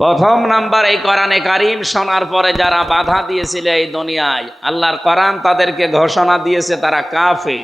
প্রথম নাম্বার এই কোরআনে কারিম শোনার পরে যারা বাধা দিয়েছিল এই দুনিয়ায়, আল্লাহর কোরআন তাদেরকে ঘোষণা দিয়েছে তারা কাফে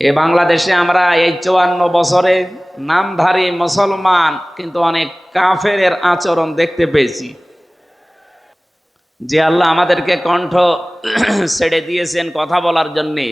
এ বাংলাদেশে আমরা এই চুয়ান্ন বছরে নামধারী মুসলমান, কিন্তু অনেক কাফের আচরণ দেখতে পেয়েছি। যে আল্লাহ আমাদেরকে কণ্ঠ ছেড়ে দিয়েছেন কথা বলার জন্যে।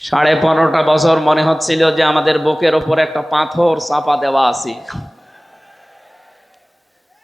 সাড়ে পনেরোটা বছর মনে হচ্ছিল যে আমাদের বুকের ওপর একটা পাথর চাপা দেওয়া আছে।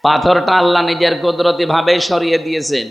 পাথরটা আল্লাহ নিজের কুদরতি ভাবে সরিয়ে দিয়েছেন।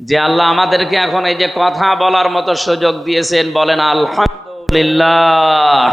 যে আল্লাহ আমাদেরকে এখন এই যে কথা বলার মতো সুযোগ দিয়েছেন, বলেন, আলহামদুলিল্লাহ।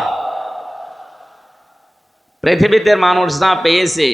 পৃথিবীতে মানুষ যা পেয়েছে,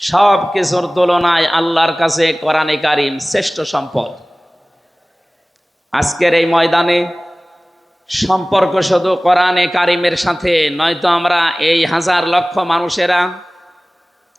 সব কিছুর তুলনায় আল্লাহর কাছে কোরআনে কারিম শ্রেষ্ঠ সম্পদ। আজকের এই ময়দানে সম্পর্ক শুধু কোরআনে কারিমের সাথে নয়তো আমরা এই হাজার লক্ষ মানুষেরা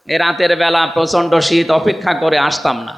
এ রাতের বেলা প্রচণ্ড শীত, অপেক্ষা করে আসতাম না।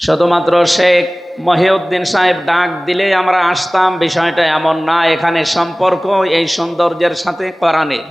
শুধুমাত্র শেখ মহিউদ্দিন সাহেব ডাক দিলে আমরা আসতাম, বিষয়টা এমন না, এখানে সম্পর্ক, এই সৌন্দর্যের সাথে কোরআনের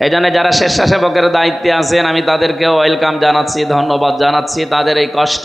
এই জন্য যারা স্বেচ্ছাসেবকের দায়িত্বে আছেন, আমি তাদেরকে ওয়েলকাম জানাচ্ছি, ধন্যবাদ জানাচ্ছি। তাদের এই কষ্ট,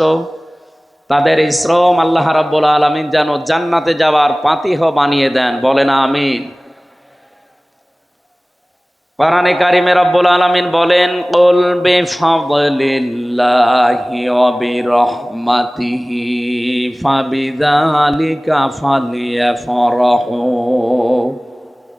তাদের এই শ্রম আল্লাহ রাব্বুল আলমিন যেন জান্নাতে যাওয়ার পাতিহ বানিয়ে দেন। বলে না আমিন। কোরআনে কারিমে রব্বুল আলামিন বলেন, কুল বিফাদলিল্লাহি ওয়া বিরহমাতিহি ফাবিযালিকা ফালিয়াফরাহু,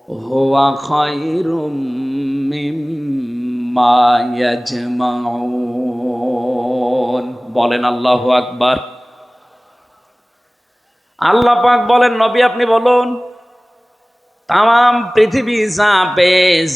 হুয়া খায়রুম মিম্মা ইয়াজমাউন। বলেন আল্লাহু আকবার। আল্লাহ পাক বলেন, নবী আপনি বলুন তাম পৃথিবী যা পেয়ে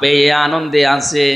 পেয়ে আনন্দে আছে।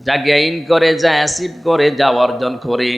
যা গেইন করে, যা অ্যাসিভ করে, যা অর্জন করে।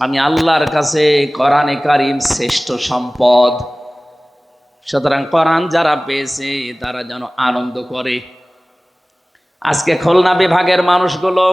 আমি আল্লাহর কাছে কোরআনে কারিম শ্রেষ্ঠ সম্পদ। সুতরাং কোরআন যারা পেয়েছে, তারা যেন আনন্দ করে। আজকে খুলনা বিভাগের মানুষগুলো,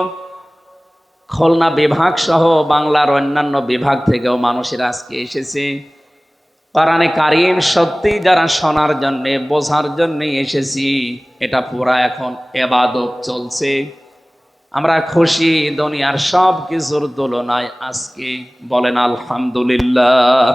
খুলনা বিভাগ সহ বাংলার অন্যান্য বিভাগ থেকেও মানুষেরা আজকে এসেছে। কোরআনে কারিম সত্যি যারা শোনার জন্যে, বোঝার জন্যে এসেছি, এটা পুরা এখন এবাদত চলছে। আমরা খুশি দুনিয়ার সব কিছুর তুলনায় আজকে বলেন আলহামদুলিল্লাহ।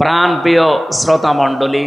প্রাণ প্রিয় শ্রোতা মণ্ডলী,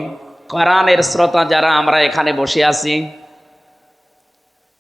কোরআনের শ্রোতা যারা, আমরা এখানে বসে আছি।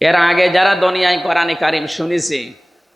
এর আগে যারা দুনিয়ায় কোরআনে কারিম শুনেছে,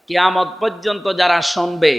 কিয়ামত পর্যন্ত যারা শুনবে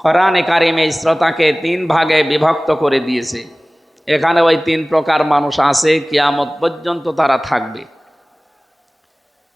কোরআনে কারিম এই শ্রোতাকে তিন ভাগে বিভক্ত করে দিয়েছে। এখানে ওই তিন প্রকার মানুষ আছে, কিয়ামত পর্যন্ত তারা থাকবে।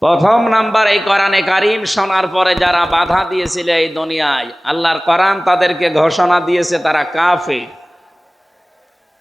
প্রথম নাম্বার, এই কোরআনে কারিম শোনার পরে যারা বাধা দিয়েছিল এই দুনিয়ায়, আল্লাহর কোরআন তাদেরকে ঘোষণা দিয়েছে তারা কাফে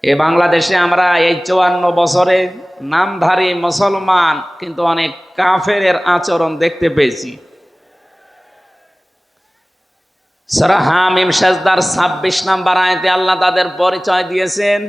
এ বাংলাদেশে আমরা এই চুয়ান্ন বছরে নামধারী মুসলমান, কিন্তু অনেক কাফের আচরণ দেখতে পেয়েছি। সরা হামিম সাজদার ছাব্বিশ নাম্বার আয়তে আল্লাহ তাদের পরিচয় দিয়েছেন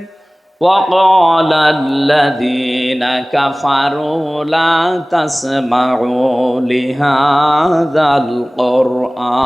وقال الذين كفروا لا تسمعوا لهذا القرآن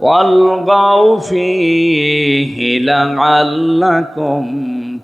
والغوا فيه لعلكم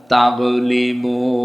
تغلبون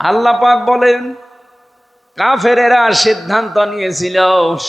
আল্লাহ পাক বলেন কাফেরেরা সিদ্ধান্ত নিয়েছিল,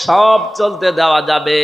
সব চলতে দেওয়া যাবে।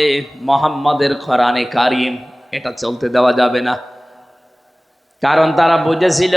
মোহাম্মদের খরানে কারিম, এটা চলতে দেওয়া যাবে না। কারণ তারা বুঝেছিল,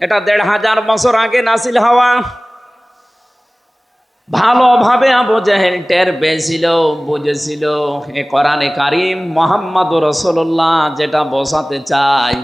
এটা দেড় হাজার বছর আগে নাসিল হওয়া ভালোভাবে আবু জাহেল টের পেয়েছিল, বুঝেছিল, এ কোরআনে কারিম মোহাম্মদ রসল্লাহ যেটা বসাতে চায়,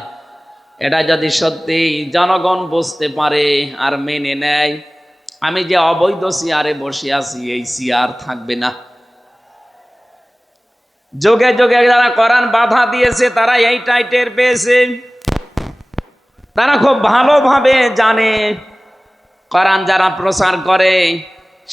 এটা যদি সত্যি জনগণ বুঝতে পারে আর মেনে নেয় আমি যে অবৈধ চেয়ারে বসে আছি, এই চেয়ার থাকবে না। যোগে যোগে যারা কোরআন বাধা দিয়েছে, তারা এই টাইটের পেয়েছে। তারা খুব ভালোভাবে জানে। কোরআন যারা প্রচার করে,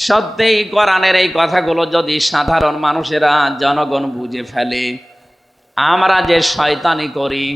সত্যিই কোরআনের এই কথাগুলো যদি সাধারণ মানুষেরা, জনগণ বুঝে ফেলে। আমরা যে শয়তানি করি,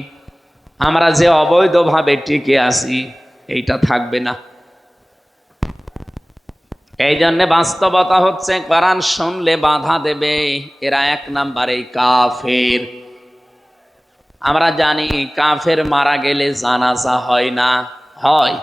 আমরা যে অবৈধভাবে টিকে আছি, এইটা থাকবে না। এই জন্য বাস্তবতা হচ্ছে, কোরআন শুনলে বাধা দেবে, এরা এক নাম্বার এই কাফের। আমরা জানি কাফের মারা গেলে জানাজা হয় না, হয়।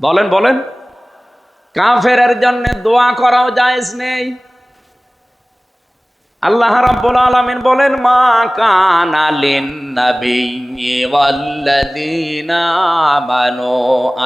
বলেন বলেন। কাফের জন্য দোয়া করাও জায়েজ নেই। আল্লাহ রাব্বুল আলামিন বলেন, মা কানা লিন নাবিয়্যি ওয়াল্লাযীনা আমানু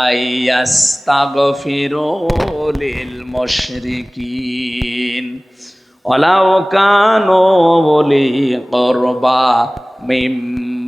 আইয়াস্তাগফিরু লিল মুশরিকিন ওয়ালাউ কানু উলি কুরবা মিন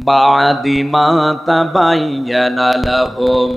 বাদি মা তাবায়্যানা লাহুম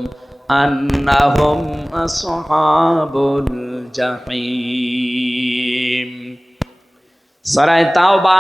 আন্নাহুম আসহাবুল জাহিম। সরাই তাওবা,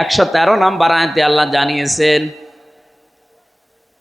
একশো তেরো নম্বর আয়তে আল্লাহ জানিয়েছেন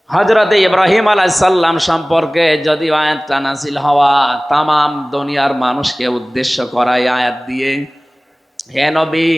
হজরতে ইব্রাহিম আলাইসাল্লাম সম্পর্কে যদি আয়াতটা নাসিল হওয়া তামাম দুনিয়ার মানুষকে উদ্দেশ্য করায় আয়াত দিয়ে, হে নবী,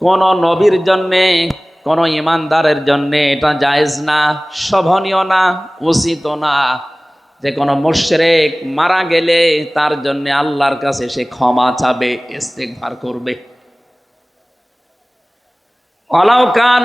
কোন নবীর জন্যে, কোন ইমানদারের জন্যে এটা জায়েজ না, শোভনীয় না, উচিত না। যে কোনো মুশরেক মারা গেলে তার জন্য আল্লাহর কাছে সে ক্ষমা চাবে, ইস্তেগফার করবে। অলাও কান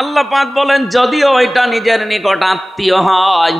আল্লাহ পাক বলেন, যদিও এটা নিজের নিকট আত্মীয় হয়,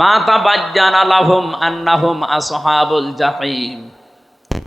মাতা বাজ্জান আলাহুম আন্নাহুম আসহাবুল জাহিম।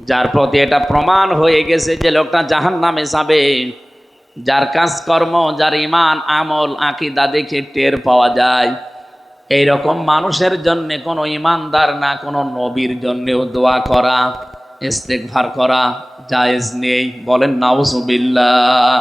যার প্রতি এটা প্রমাণ হয়ে গেছে যে লোকটা জাহান নামে যাবে। যার কাজকর্ম, যার ইমান আমল, আকিদা দেখে টের পাওয়া যায়। এই রকম মানুষের জন্য কোনো ইমানদার না, কোনো নবীর জন্যেও দোয়া করা ইস্তেকভার করা জায়েজ নেই। বলেন, নাউজুবিল্লাহ।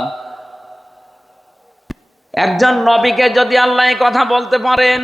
একজন নবীকে যদি আল্লাহ কথা বলতে পারেন,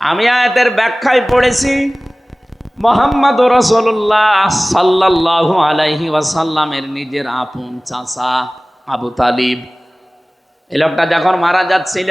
আমি আয়াতের ব্যাখ্যায় পড়েছি মোহাম্মদ রসল্লাহ সাল্লাহ আলাইহি ওয়াসাল্লামের নিজের আপন চাচা। আবু তালিব। এই লোকটা যখন মারা যাচ্ছিল,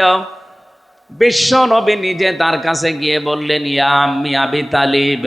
বিশ্ব নবী নিজে তার কাছে গিয়ে বললেন, ইয়া আম্মি আবি তালিব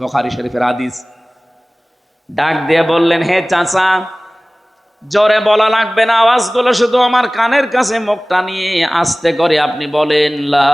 বুখারী শরীফের আদিস ডাক দিয়ে বললেন, হে চাচা জোরে বলা লাগবে না, আওয়াজগুলো শুধু আমার কানের কাছে মুখটা নিয়ে আস্তে করে আপনি বলেন, লা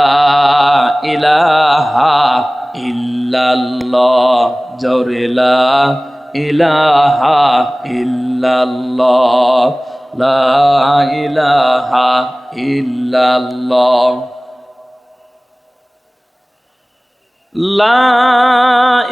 লা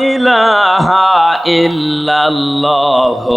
ইলাহা ইল্লাল্লাহ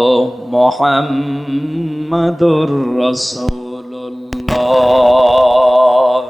মুহাম্মাদুর রাসূলুল্লাহ।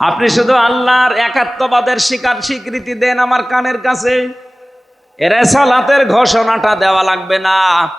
আপনি শুধু আল্লাহর একাত্মবাদের স্বীকার স্বীকৃতি দেন আমার কানের কাছে। এর সালাতের ঘোষণাটা দেওয়া লাগবে না।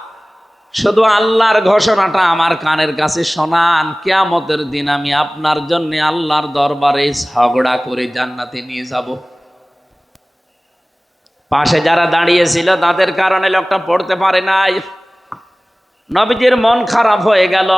শুধু আল্লাহর ঘোষণাটা আমার কানের কাছে শোনান। কেয়ামতের দিন আমি আপনার জন্য আল্লাহর দরবারে ঝগড়া করে জান্নাতে নিয়ে যাব। পাশে যারা দাঁড়িয়েছিল, তাদের কারণে লোকটা পড়তে পারে নাই। নবীজির মন খারাপ হয়ে গেল।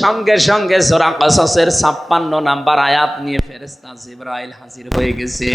সঙ্গে সঙ্গে সোরা কসসের ছাপ্পান্ন নাম্বার আয়াত নিয়ে ফেরেস্তা জিব্রাইল হাজির হয়ে গেছে।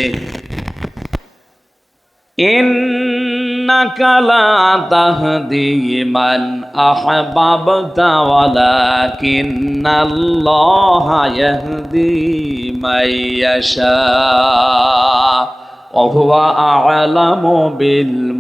হুয়া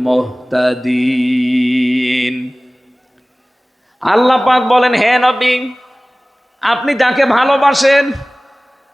মুহতাদিন আল্লাহ পাক বলেন, হে নবী, আপনি যাকে ভালোবাসেন,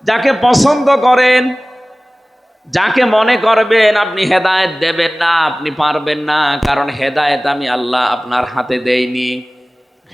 যাকে পছন্দ করেন, যাকে মনে করবেন, আপনি হেদায়েত দেবেন না, আপনি পারবেন না। কারণ হেদায়েত আমি আল্লাহ আপনার হাতে দেইনি।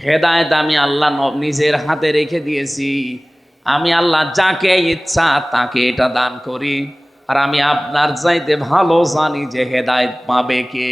হেদায়েত আমি আল্লাহ নিজের হাতে রেখে দিয়েছি। আমি আল্লাহ যাকে ইচ্ছা তাকে এটা দান করি। আর আমি আপনার চাইতে ভালো জানি যে হেদায়েত পাবে কে।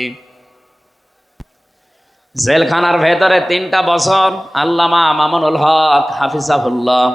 জেলখানার ভেতরে তিনটা বছর আল্লামা মামুনুল হক হাফিজাহুল্লাহ,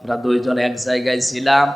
আমরা দুইজন এক জায়গায় ছিলাম।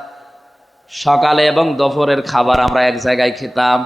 সকালে এবং দুপুরের খাবার আমরা এক জায়গায় খেতাম।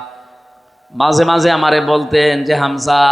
মাঝে মাঝে আমারে বলতেন যে, হামজা,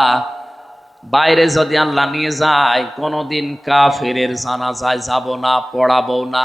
বাইরে যদি আল্লাহ নিয়ে যায়, কোনোদিন কাফেরের জানা যায় যাব না, পড়াবো না।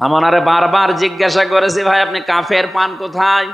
আমারে বারবার জিজ্ঞাসা করেছি, ভাই, আপনি কাফের পান কোথায়?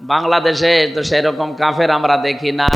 বাংলাদেশে। তো সেরকম কাফের আমরা দেখি না।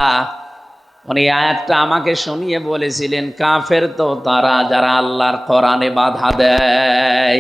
উনি আয়াতটা আমাকে শুনিয়ে বলেছিলেন, কাফের তো তারা যারা আল্লাহর কোরআনে বাধা দেয়।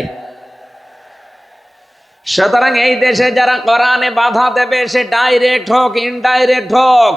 সুতরাং এই দেশে যারা কোরআনে বাধা দেবে, সে ডাইরেক্ট হোক, ইনডাইরেক্ট হোক,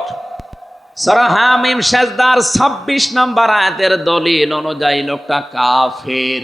সরা হামিম শেষদার ছাব্বিশ নম্বর আয়াতের দলিল অনুযায়ী লোকটা কাফের।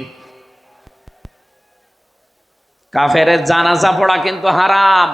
কাফের জানাজা পড়া কিন্তু হারাম।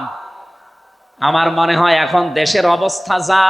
আমার মনে হয় এখন দেশের অবস্থা যা,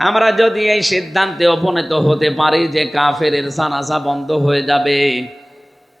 আমরা যদি এই সিদ্ধান্তে উপনীত হতে পারি যে কাফের জানাজা বন্ধ হয়ে যাবে,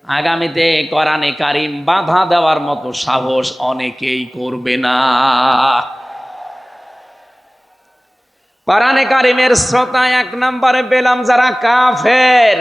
আগামীতে কোরআনে কারিম বাধা দেওয়ার মতো সাহস অনেকেই করবে না। কোরআনে কারিমের শ্রোতা এক নম্বরে পেলাম যারা কাফের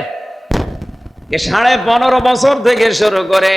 সাড়ে পনেরো বছর থেকে শুরু করে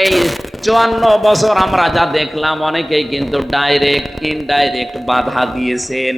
চুয়ান্ন বছর আমরা যা দেখলাম, অনেকেই কিন্তু ডাইরেক্ট ইনডাইরেক্ট বাধা দিয়েছেন।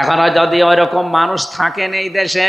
এখনও যদি ওইরকম মানুষ থাকেন এই দেশে,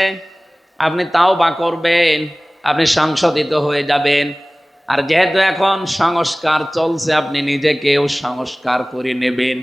আপনি তাও বা করবেন, আপনি সংশোধিত হয়ে যাবেন। আর যেহেতু এখন সংস্কার চলছে, আপনি নিজেকেও সংস্কার করে নেবেন।